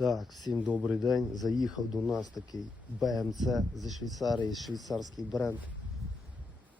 Так, всім добрий день. Заїхав до нас такий BMC зі Швейцарії, швейцарський бренд.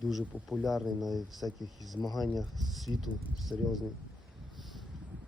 Дуже популярний на всяких змаганнях світу, серйозний.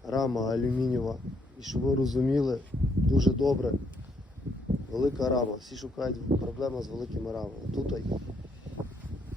Рама алюмінієва. І щоб ви розуміли, дуже добре. Велика рама. Всі шукають проблема з великими рамами. Тут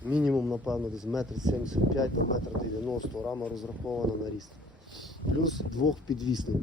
мінімум, напевно, десь метр 75 до метр 90 рама розрахована на ріст. Плюс двох підвісних.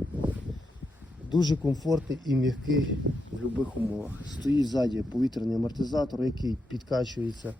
Дуже комфортний і м'який в будь-яких умовах. Стоїть ззаді повітряний амортизатор, який підкачується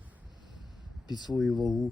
під свою вагу.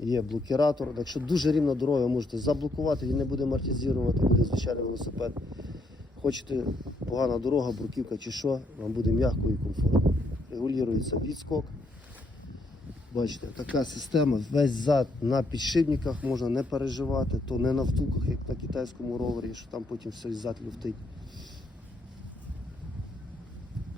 Є блокіратор. Якщо дуже рівна дорога, можете заблокувати, він не буде амортизувати, буде звичайний велосипед. Хочете погана дорога, бруківка чи що, вам буде м'яко і комфортно. Регулюється відскок. Бачите, така система, весь зад на підшипниках можна не переживати, то не на втулках, як на китайському ровері, що там потім все зад люфтить.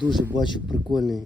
Дуже бачу прикольний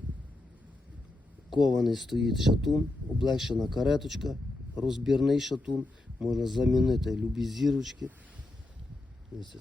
кований стоїть шатун, облегшена кареточка, розбірний шатун, можна замінити любі зірочки.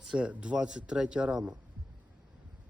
Це 23 рама.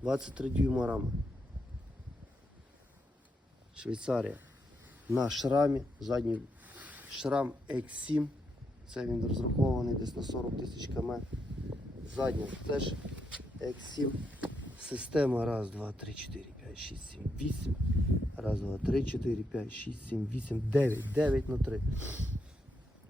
23 дюйма рама. Швейцарія. На шрамі, задній шрам X7. Це він розрахований десь на 40 тисяч км. Задня теж X7. Система 1, 2, 3, 4, 5, 6, 7, 8. Раз, два, три, 4, 5, 6, 7, 8, 9. 9 на 3.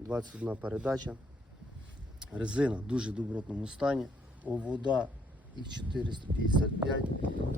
21 передача. Резина в дуже добротному стані. Овода і 455.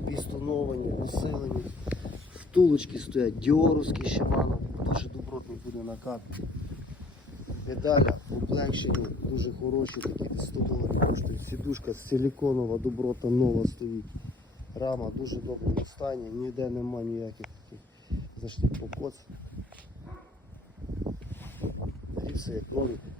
Пістоновані, усилені. Втулочки стоять діоровські Shimano. Дуже добротний буде накат. Педаля облегшені, дуже хороші, такі десь 100 доларів коштують. Сідушка силіконова, доброта нова стоїть. Рама дуже доброму стані, ніде нема ніяких таких зайшли покоц. Ріси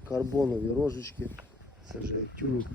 карбонові рожечки. Це вже як тюнінг.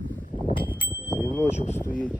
Стоїть.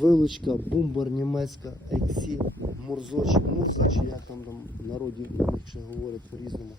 Вилучка, бумбар німецька, XC, мурзочок, мурза, чи як там, там народі ще говорять по-різному.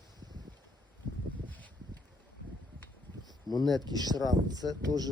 Монетки, шрам, це теж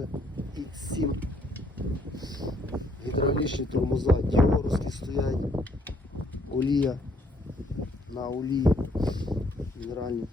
X7. Гідравлічні тормоза, діоровські стоять, олія на олії мінеральні.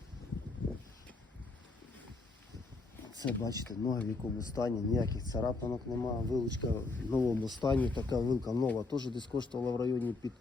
Це бачите, ноги в якому стані, ніяких царапинок немає, вилучка в новому стані, така вилка нова, теж десь коштувала в районі під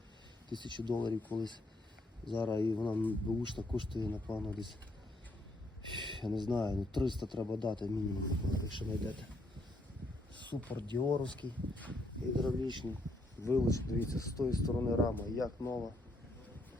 тисячу доларів колись. Зараз і вона бушна коштує, напевно, десь, я не знаю, ну 300 треба дати мінімум, якщо знайдете. Супер діоровський, гідравлічний, вилучок, дивіться, з тої сторони рама, як нова.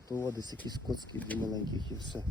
То десь якісь коцки дві маленьких і все.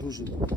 Дуже добре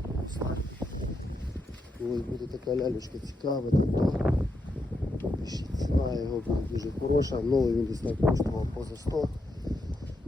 стані. Коли буде така лялечка цікава, так пишіть. ціна його буде дуже хороша, новий він десь так коштував поза 100,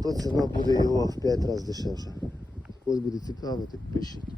то ціна буде його в 5 разів дешевша. Когось буде цікавити, пишіть.